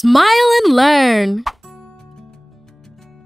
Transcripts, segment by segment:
Smile and learn.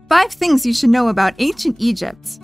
Five things you should know about ancient Egypt.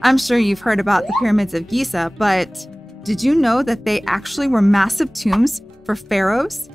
I'm sure you've heard about the pyramids of Giza, but did you know that they actually were massive tombs for pharaohs?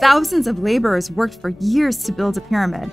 Thousands of laborers worked for years to build a pyramid.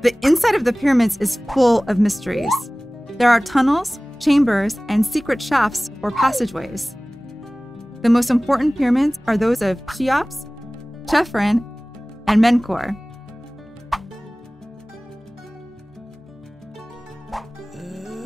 The inside of the pyramids is full of mysteries. There are tunnels, chambers, and secret shafts or passageways. The most important pyramids are those of Cheops, Chephren, and Menkaure.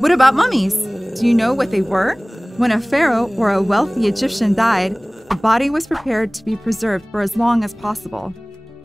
What about mummies? Do you know what they were? When a pharaoh or a wealthy Egyptian died, the body was prepared to be preserved for as long as possible.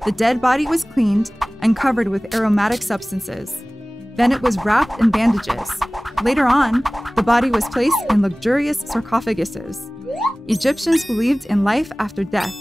The dead body was cleaned and covered with aromatic substances. Then it was wrapped in bandages. Later on, the body was placed in luxurious sarcophaguses. Egyptians believed in life after death.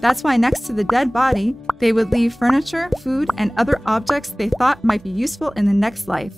That's why next to the dead body, they would leave furniture, food, and other objects they thought might be useful in the next life.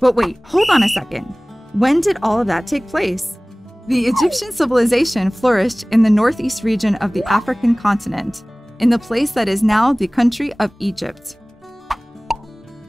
But wait, hold on a second. When did all of that take place? The Egyptian civilization flourished in the northeast region of the African continent, in the place that is now the country of Egypt.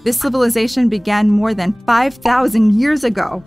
This civilization began more than 5,000 years ago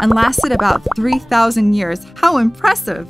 and lasted about 3,000 years. How impressive!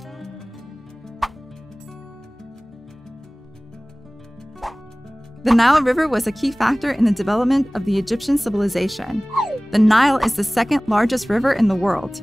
The Nile River was a key factor in the development of the Egyptian civilization. The Nile is the second largest river in the world.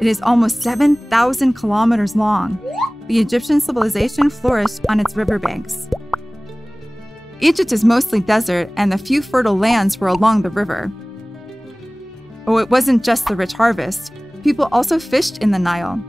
It is almost 7,000 kilometers long. The Egyptian civilization flourished on its riverbanks. Egypt is mostly desert, and the few fertile lands were along the river. Oh, it wasn't just the rich harvest. People also fished in the Nile.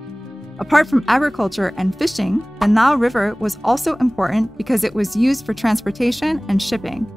Apart from agriculture and fishing, the Nile River was also important because it was used for transportation and shipping.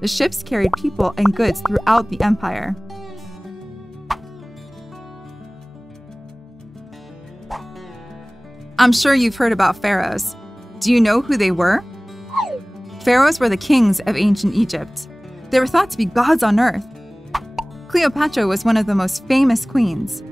The ships carried people and goods throughout the empire. I'm sure you've heard about pharaohs. Do you know who they were? Pharaohs were the kings of ancient Egypt. They were thought to be gods on earth. Cleopatra was one of the most famous queens.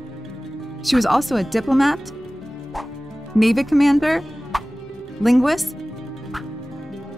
She was also a diplomat, navy commander, linguist,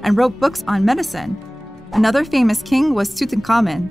and wrote books on medicine. Another famous king was Tutankhamun.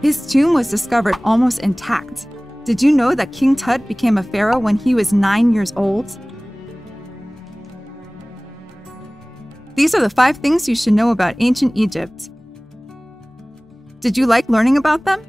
His tomb was discovered almost intact. Did you know that King Tut became a pharaoh when he was nine years old? These are the five things you should know about ancient Egypt. Did you like learning about them?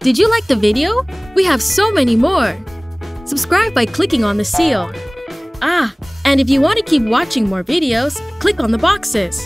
Did you like the video? We have so many more! Subscribe by clicking on the seal. Ah, and if you want to keep watching more videos, click on the boxes.